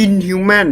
Inhuman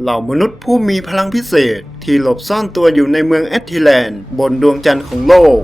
เหล่ามนุษย์ผู้มีพลังพิเศษที่หลบซ่อนตัวอยู่ในเมืองแอตทิแลนด์บนดวงจันทร์ของโลก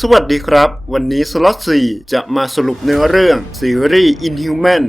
สวัสดีครับ วันนี้สล็อต4จะมาสรุปเนื้อเรื่องซีรีส์ Inhuman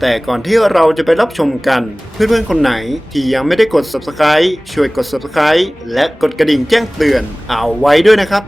แต่ก่อนที่เราจะไปรับชมกัน เพื่อนๆ คนไหนที่ยังไม่ได้กด Subscribe ช่วยกด Subscribe และกดกระดิ่งแจ้งเตือนเอาไว้ด้วยนะครับ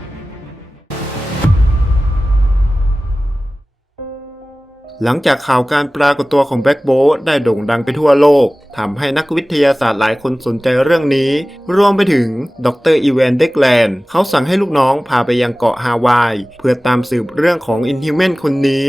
หลังจากข่าวการปรากฏตัวของแบ็กโบได้โด่งดังไปทั่วโลกทำให้นักวิทยาศาสตร์หลายคนสนใจเรื่องนี้ รวมไปถึงดรอีแวนเด็กแลนด์เขาสั่งให้ลูกน้องพาไปยังเกาะฮาวาย เพื่อตามสืบเรื่องของอินฮิวแมนคนนี้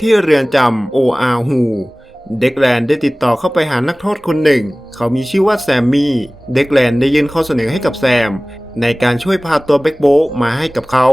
ที่เรือนจำโออาฮูเด็กแลนด์ได้ติดต่อเข้าไปหานักโทษคนหนึ่ง เขามีชื่อว่าแซมมี่ เด็กแลนด์ได้ยื่นข้อเสนอให้กับแซม ในการช่วยพาตัวแบ็กโบมาให้กับเขา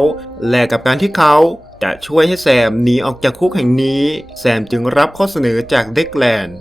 และกับการที่เขา จะช่วยให้แซมหนีออกจากคุกแห่งนี้ แซมจึงรับข้อเสนอจากเด็กแลนด์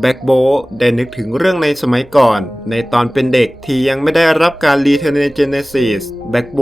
แบ็กโบได้นึกถึงเรื่องในสมัยก่อน ในตอนเป็นเด็กที่ยังไม่ได้รับการรีเทเนเจเนซิสแบ็กโบ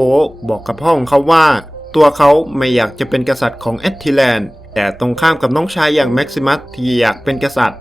บอกกับพ่อของเขาว่า ตัวเขาไม่อยากจะเป็นกษัตริย์ของแอตทิแลนด์แต่ตรงข้ามกับน้องชายอย่างแม็กซิมัสที่อยากเป็นกษัตริย์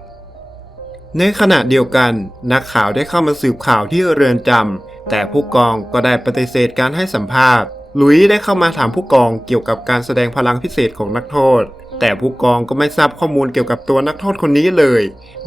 ในขณะเดียวกัน นักข่าวได้เข้ามาสืบข่าวที่เรือนจำแต่ผู้กองก็ได้ปฏิเสธการให้สัมภาษณ์ ลุยส์ได้เข้ามาถามผู้กองเกี่ยวกับการแสดงพลังพิเศษของนักโทษ แต่ผู้กองก็ไม่ทราบข้อมูลเกี่ยวกับตัวนักโทษคนนี้เลย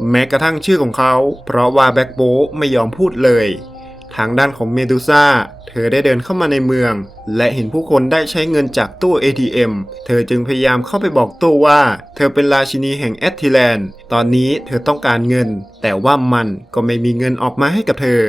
แม้กระทั่งชื่อของเขา เพราะว่าแบ็กโบไม่ยอมพูดเลย ทางด้านของเมดูซ่า เธอได้เดินเข้ามาในเมือง และเห็นผู้คนได้ใช้เงินจากตู้ ATM เธอจึงพยายามเข้าไปบอกตู้ว่า เธอเป็นราชินีแห่งแอตทิแลนด์ ตอนนี้เธอต้องการเงิน แต่ว่ามันก็ไม่มีเงินออกมาให้กับเธอ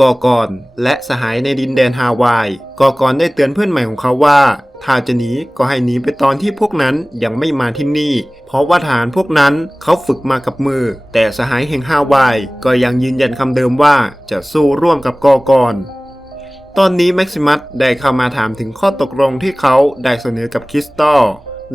กอกอนและสหายในดินแดนฮาวาย กอกอนได้เตือนเพื่อนใหม่ของเขาว่า ถ้าจะหนีก็ให้หนีไปตอนที่พวกนั้นยังไม่มาที่นี่ เพราะว่าฐานพวกนั้นเขาฝึกมากับมือ แต่สหายแห่งฮาวายก็ยังยืนยันคำเดิมว่าจะสู้ร่วมกับกอกอนตอนนี้แม็กซิมัสได้เข้ามาถามถึงข้อตกลงที่เขาได้เสนอกับคริสตัล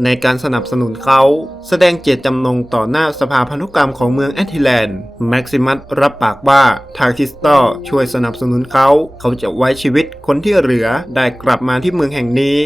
ในการสนับสนุนเขา แสดงเจตจำนงต่อหน้าสภาพันธุกรรมของเมืองแอติแลนด์แม็กซิมัสรับปากว่าถ้าคริสตัลช่วยสนับสนุนเขา เขาจะไว้ชีวิตคนที่เหลือได้กลับมาที่เมืองแห่งนี้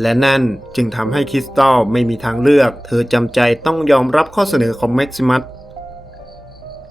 และนั่นจึงทำให้คริสตัลไม่มีทางเลือก เธอจำใจต้องยอมรับข้อเสนอของแม็กซิมัส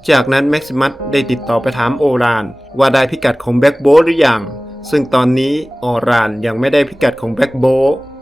จากนั้นแม็กซิมัสได้ติดต่อไปถามโอราน ว่าได้พิกัดของแบ็กโบหรือยัง ซึ่งตอนนี้ออรานยังไม่ได้พิกัดของแบ็กโบ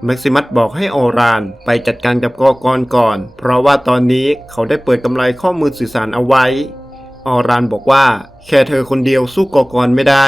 แม็กซิมัสบอกให้ออรานไปจัดการกับกอกรก่อน เพราะว่าตอนนี้เขาได้เปิดกำไรข้อมูลสื่อสารเอาไว้ ออรานบอกว่าแค่เธอคนเดียวสู้กอกรไม่ได้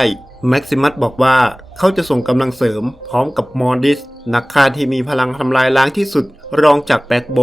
แม็กซิมัสบอกว่าเขาจะส่งกำลังเสริมพร้อมกับมอร์ดิส นักฆ่าที่มีพลังทำลายล้างที่สุดรองจากแบ็กโบ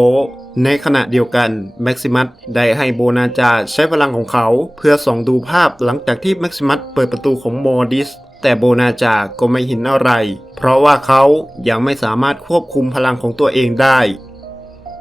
ในขณะเดียวกันแม็กซิมัสได้ให้โบนาจาใช้พลังของเขา เพื่อส่องดูภาพหลังจากที่แม็กซิมัสเปิดประตูของมอร์ดิส แต่โบนาจาก็ไม่เห็นอะไร เพราะว่าเขายังไม่สามารถควบคุมพลังของตัวเองได้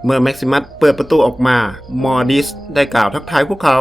เมื่อแม็กซิมัสเปิดประตูออกมา มอร์ดิสได้กล่าวทักทายพวกเขา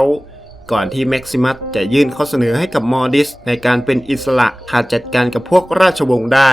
ก่อนที่แม็กซิมัสจะยื่นข้อเสนอให้กับมอร์ดิสในการเป็นอิสระขาดจัดการกับพวกราชวงศ์ได้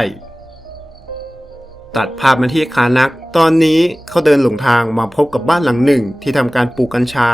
ตัดภาพมาที่คานัก ตอนนี้เขาเดินหลงทางมาพบกับบ้านหลังหนึ่งที่ทำการปลูกกัญชา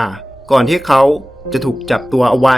ก่อนที่เขาจะถูกจับตัวเอาไว้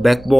แบ็กโบ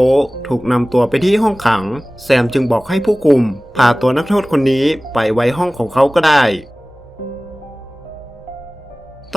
ถูกนำตัวไปที่ห้องขัง แซมจึงบอกให้ผู้คุมพาตัวนักโทษคนนี้ไปไว้ห้องของเขาก็ได้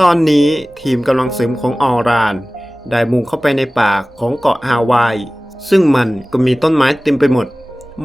ตอนนี้ทีมกำลังเสริมของออราน ได้มุ่งเข้าไปในป่าของเกาะฮาวาย ซึ่งมันก็มีต้นไม้เต็มไปหมด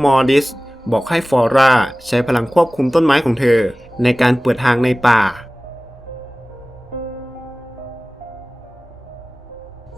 มอร์ดิสบอกให้ฟอร่าใช้พลังควบคุมต้นไม้ของเธอ ในการเปิดทางในป่า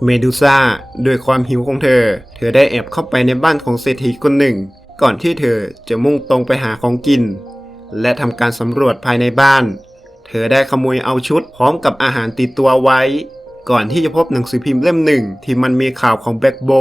เมดูซ่าด้วยความหิวของเธอ เธอได้แอบเข้าไปในบ้านของเศรษฐีคนหนึ่ง ก่อนที่เธอจะมุ่งตรงไปหาของกิน และทำการสำรวจภายในบ้าน เธอได้ขโมยเอาชุดพร้อมกับอาหารติดตัวไว้ ก่อนที่จะพบหนังสือพิมพ์เล่มหนึ่ง ที่มันมีข่าวของแบ็กโบ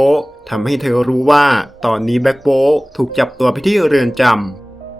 ทำให้เธอรู้ว่าตอนนี้แบ็กโบถูกจับตัวไปที่เรือนจ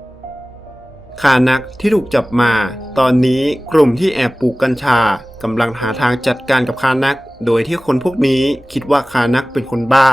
ำคานักที่ถูกจับมา ตอนนี้กลุ่มที่แอบปลูกกัญชากำลังหาทางจัดการกับคานัก โดยที่คนพวกนี้คิดว่าคานักเป็นคนบ้า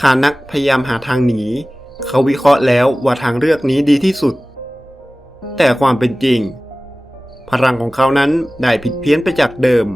คานักพยายามหาทางหนี เขาวิเคราะห์แล้วว่าทางเลือกนี้ดีที่สุด แต่ความเป็นจริง พลังของเขานั้นได้ผิดเพี้ยนไปจากเดิม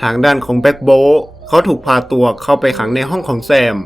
ทางด้านของแบ็กโบเขาถูกพาตัวเข้าไปขังในห้องของแซม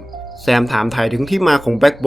แซมถามถ่ายถึงที่มาของแบ็กโบ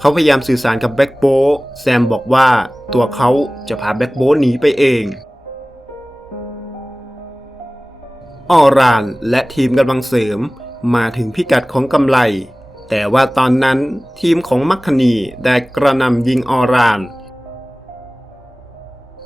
เขาพยายามสื่อสารกับแบ็กโบแซมบอกว่าตัวเขาจะพาแบ็กโบหนีไปเอง ออรานและทีมกำลังเสริมมาถึงพิกัดของกำไร แต่ว่าตอนนั้นทีมของมัคคณีได้กระนำยิงออราน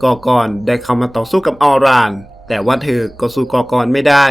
กอกอนได้เข้ามาต่อสู้กับออราน แต่ว่าเธอก็สู้กอกอนไม่ได้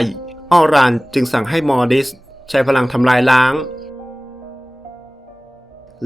ออรานจึงสั่งให้มอร์ดิสใช้พลังทำลายล้าง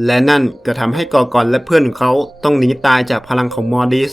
และนั่นก็ทำให้กอกอนและเพื่อนของเขาต้องหนีตายจากพลังของมอร์ดิส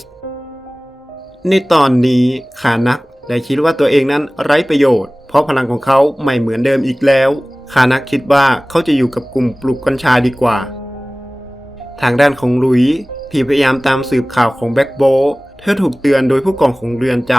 ในตอนนี้ขานัก ได้คิดว่าตัวเองนั้นไร้ประโยชน์ เพราะพลังของเขาไม่เหมือนเดิมอีกแล้วขานักคิดว่าเขาจะอยู่กับกลุ่มปลูกกัญชาดีกว่า ทางด้านของลุยผีพยายามตามสืบข่าวของแบ็กโบ เธอถูกเตือนโดยผู้กองของเรือนจ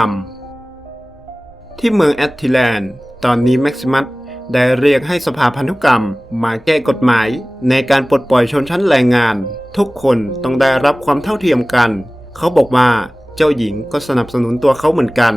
ำ ที่เมืองแอตทิแลนด์ ตอนนี้แม็กซิมัสได้เรียกให้สภาพันธุกรรมมาแก้กฎหมาย ในการปลดปล่อยชนชั้นแรงงาน ทุกคนต้องได้รับความเท่าเทียมกัน เขาบอกว่าเจ้าหญิงก็สนับสนุนตัวเขาเหมือนกัน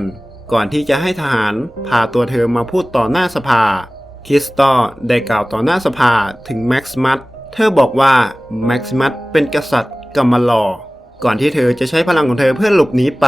ก่อนที่จะให้ทหารพาตัวเธอมาพูดต่อหน้าสภา คริสตอได้กล่าวต่อหน้าสภาถึงแม็กซิมัสเธอบอกว่าแม็กซิมัสเป็นกษัตริย์กำมลอก่อนที่เธอจะใช้พลังของเธอเพื่อหลบหนีไป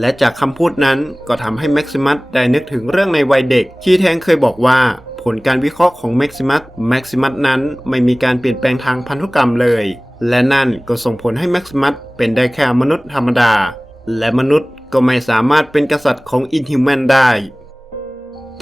และจากคำพูดนั้นก็ทำให้แม็กซิมัสได้นึกถึงเรื่องในวัยเด็ก ที่แทงเคยบอกว่า ผลการวิเคราะห์ของแม็กซิมัสแม็กซิมัสนั้นไม่มีการเปลี่ยนแปลงทางพันธุกรรมเลย และนั่นก็ส่งผลให้แม็กซิมัสเป็นได้แค่มนุษย์ธรรมดา และมนุษย์ ก็ไม่สามารถเป็นกษัตริย์ของอินฮิวแมนได้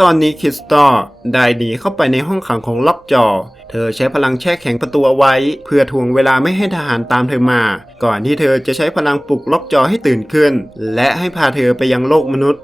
ตอนนี้คริสตอได้หนีเข้าไปในห้องขังของล็อกจอ เธอใช้พลังแช่แข็งประตูเอาไว้ เพื่อทวงเวลาไม่ให้ทหารตามเธอมา ก่อนที่เธอจะใช้พลังปลุกล็อกจอให้ตื่นขึ้น และให้พาเธอไปยังโลกมนุษย์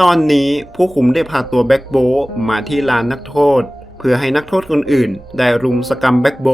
ตอนนี้ผู้คุมได้พาตัวแบ็กโบมาที่ลานนักโทษ เพื่อให้นักโทษคนอื่น ได้รุมสกรรมแบ็กโบ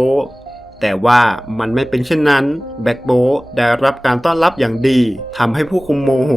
แต่ว่ามันไม่เป็นเช่นนั้น แบ็กโบได้รับการต้อนรับอย่างดีทำให้ผู้คุมโมโห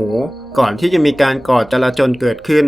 ก่อนที่จะมีการก่อจลาจลเกิดขึ้น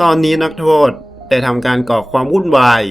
ตอนนี้นักโทษได้ทำการก่อความวุ่นวาย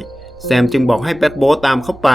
แซมจึงบอกให้แบ็กโบตามเข้าไป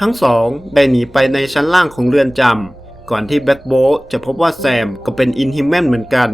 ทั้งสองได้หนีไปในชั้นล่างของเรือนจำก่อนที่แบ็กโบจะพบว่าแซมก็เป็นอินฮิมแมนเหมือนกัน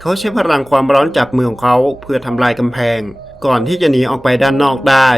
เขาใช้พลังความร้อนจากมือของเขาเพื่อทำลายกำแพง ก่อนที่จะหนีออกไปด้านนอกได้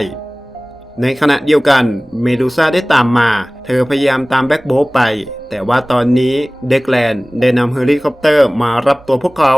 ในขณะเดียวกันเมดูซ่าได้ตามมา เธอพยายามตามแบ็กโบว์ไป แต่ว่าตอนนี้เด็กแลนด์ได้นำเฮลิคอปเตอร์มารับตัวพวกเขา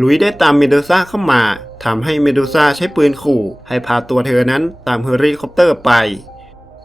ลุยได้ตามเมดูซ่าเข้ามาทำให้เมดูซ่าใช้ปืนขู่ ให้พาตัวเธอนั้นตามเฮลิคอปเตอร์ไป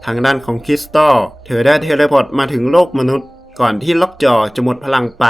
ทางด้านของคริสตัลเธอได้เทเลพอร์ตมาถึงโลกมนุษย์ ก่อนที่ล็อกจอจะหมดพลังไป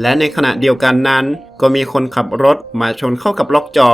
และในขณะเดียวกันนั้น ก็มีคนขับรถมาชนเข้ากับล็อกจอ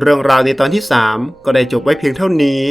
เรื่องราวในตอนที่ 3 ก็ได้จบไว้เพียงเท่านี้